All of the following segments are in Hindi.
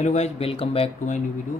Hello guys welcome back to my new video.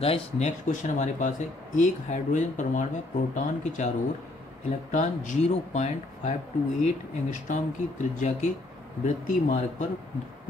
Guys next question हमारे पास है, एक हाइड्रोजन परमाणु में प्रोटॉन के चारों ओर इलेक्ट्रॉन 0.528 एंगस्ट्रॉम की त्रिज्या के वृत्ति मार्ग पर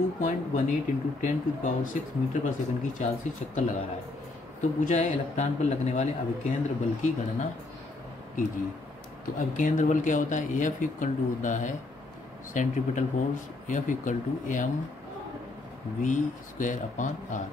2.18 point into ten to power six metre per second की चाल से चक्कर लगा रहा है। तो पूछा है, इलेक्ट्रॉन पर लगने वाले अभिकेंद्र बल की गणना कीजिए। तो अभिकेंद्र बल क्या होता है? एफ़ इक्वल टू होता है centripetal force F equal to M V square upon R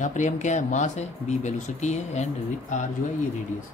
यहाँ पर एम क्या है? मास है बी वेलोसिटी है एंड आर जो है ये रेडियस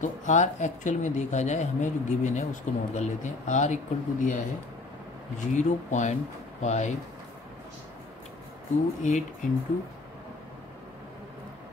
तो आर एक्चुअल में देखा जाए, हमें जो गिवन है उसको नोट कर लेते हैं। आर इक्वल टू दिया है zero point five two eight into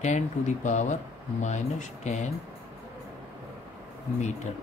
ten to power minus ten metre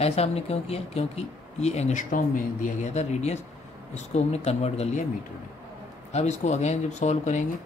ऐसा हमने क्यों किया? क्योंकि ये एंगस्ट्रॉम में दिया गया था रेडियस इसको हमने कन्वर्ट कर लिया मीटर में। अब इसको अगेन जब सॉल्व करेंगे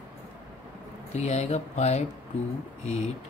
तो ये आएगा five two eight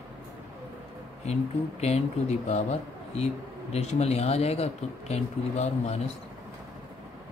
into ten to power ये डेसिमल यहाँ आ जाएगा तो ten to power minus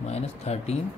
minus thirteen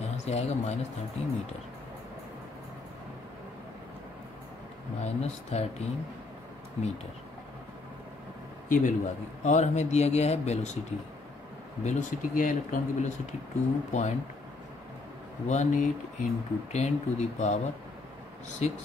यहाँ से आएगा minus thirteen metre minus thirteen metre ये वैल्यू आ गई। और हमें दिया गया है वेलोसिटी वेलोसिटी क्या है? इलेक्ट्रॉन की velocity two point one eight into ten to power six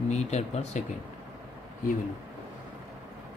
metre per second. ये वैल्यू।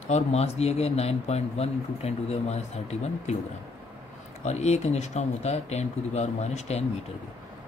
और मास दिया गया nine point one into ten to power minus thirty one kilogram. और एक एंगस्ट्रॉम होता है ten to power minus ten metre के।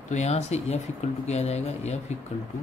तो यहाँ से एफ़ इक्वल टू क्या जाएगा? F equal to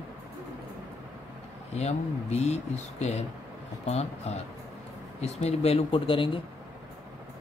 M V square upon R इसमें वैल्यू पुट करेंगे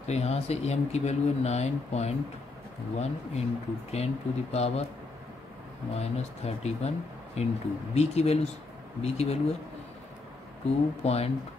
तो यहाँ से एम की वैल्यू है nine point one into ten to power minus thirty one into V की वैल्यू बी की वैल्यू है two point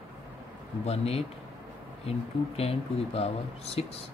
one eight into ten to power six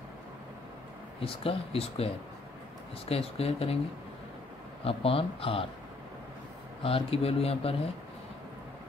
इसका स्क्वायर इसका स्क्वायर करेंगे अपॉन आर आर की वैल्यू यहाँ पर है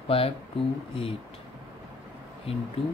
five two eight into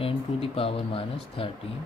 ten to power minus thirteen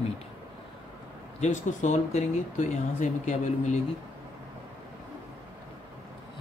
metre जब इसको सॉल्व करेंगे तो यहाँ से हमें क्या वैल्यू मिलेगी?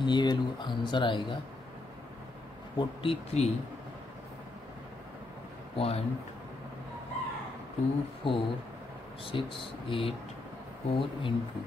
ये वैल्यू आंसर आएगा forty three point two four six eight four into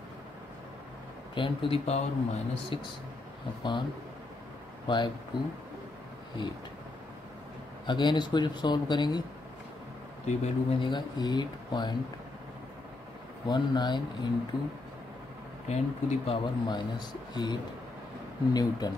ten to power minus six upon five two eight again इसको जब सॉल्व करेंगे ये वैल्यू में देगा eight point one nine into ten to power minus eight newton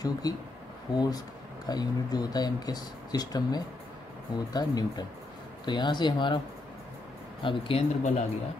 क्योंकि फोर्स का यूनिट जो होता है एम के सिस्टम में वो होता है न्यूटन तो यहाँ से हमारा अब केंद्र बल आ गया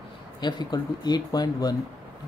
F equal to eight point one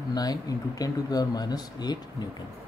nine into ten to power minus eight newton